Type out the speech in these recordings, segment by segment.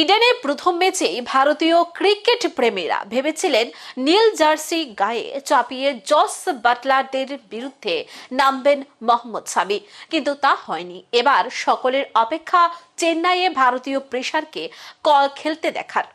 ইডেনে প্রথম ম্যাচেই ভারতীয় ক্রিকেট প্রেমীরা ভেবেছিলেন নীল জার্সি গায়ে চাপিয়ে জস বাটলারদের বিরুদ্ধে নামবেন মোহাম্মদ সামি। কিন্তু তা হয়নি। এবার সকলের অপেক্ষা চেন্নাইয়ে ভারতীয় প্রেসারকে কল খেলতে দেখার।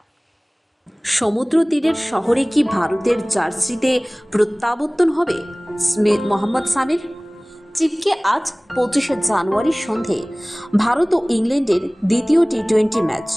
সমুদ্র তীরের শহরে কি ভারতের জার্সিতে প্রত্যাবর্তন হবে মোহাম্মদ সামির? চিপকে আজ পঁচিশে জানুয়ারি সন্ধে ভারত ও ইংল্যান্ডের দ্বিতীয় টি টোয়েন্টি ম্যাচ।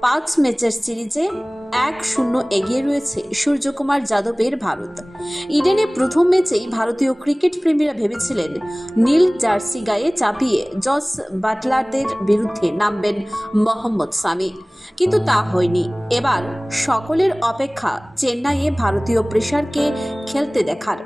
পাঁচ ম্যাচের সিরিজে এক শূন্য এগিয়ে রয়েছে সূর্যকুমার যাদবের ভারত। ইডেনে প্রথম ম্যাচেই ভারতীয় ক্রিকেট প্রেমীরা ভেবেছিলেন, নীল জার্সি গায়ে চাপিয়ে জস বাটলারদের বিরুদ্ধে নামবেন মোহাম্মদ সামি। কিন্তু তা হয়নি। এবার সকলের অপেক্ষা চেন্নাইয়ে ভারতীয় প্রেসারকে খেলতে দেখার।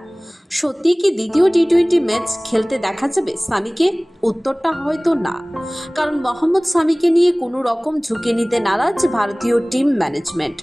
সত্যি কি দ্বিতীয় টি টোয়েন্টি ম্যাচ খেলতে দেখা যাবে সামিকে? উত্তরটা হয়তো না। কারণ মোহাম্মদ সামিকে নিয়ে কোনো রকম ঝুঁকে নিতে নারাজ ভারতীয় টিম ম্যানেজমেন্ট।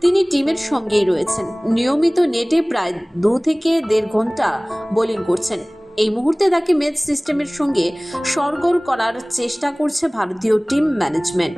তিনি টিমের সঙ্গেই রয়েছেন। নিয়মিত নেটে প্রায় দু থেকে দেড় ঘণ্টা বোলিং করছেন। এই মুহূর্তে তাকে ম্যাচ সিস্টেমের সঙ্গে সরগর করার চেষ্টা করছে ভারতীয় টিম ম্যানেজমেন্ট।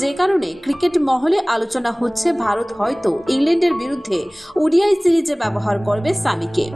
যে কারণে ক্রিকেট মহলে আলোচনা হচ্ছে, ভারত হয়তো ইংল্যান্ডের বিরুদ্ধে ওডিআই সিরিজে ব্যবহার করবে সামিকে